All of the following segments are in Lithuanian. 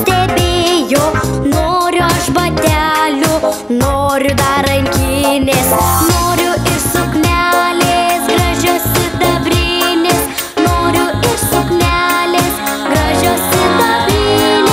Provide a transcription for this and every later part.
pastebėjo Noriu aš batelių, noriu dar rankinės Noriu ir suknelės, gražios sidabrinės Noriu ir suknelės, gražios sidabrinės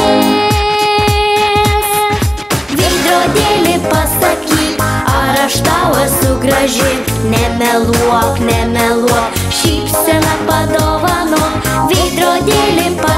Veidrodėlį pasakyk, ar aš tau esu graži? Nemeluok, nemeluok, šypsena padovano. Veidrodėlį pasakyk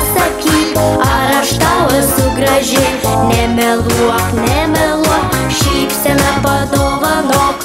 aš tau esu graži, nemeluok, nemeluok, šypsena padovanok.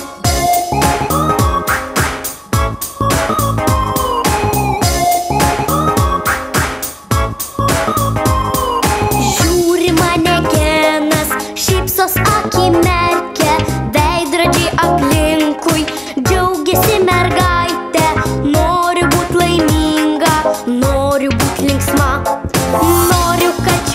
Žiūri mane genas, šypsos akimerkia, veidrodžiai aplinkui, džiaugiasi mergaitė, nori būti laiminga, nori būti linksma.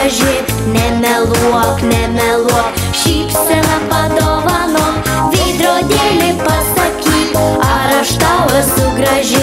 pažėk, nemeluok, nemeluok, šypsena padovano, veidrodėlį pasakyk, ar aš tau esu graži.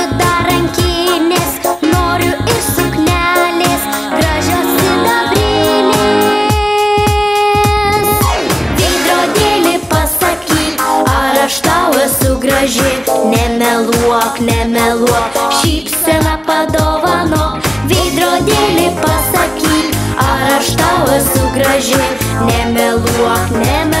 aš tau esu graži, nemeluok, nemeluok, šypsena padovano, veidrodėlį pasakyk, ar aš tau esu graži, nemeluok, nemeluok.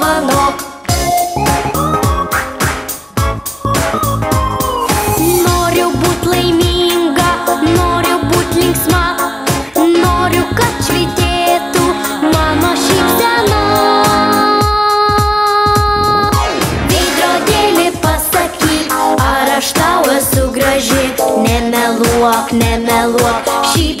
walk, nemel walk, sheep.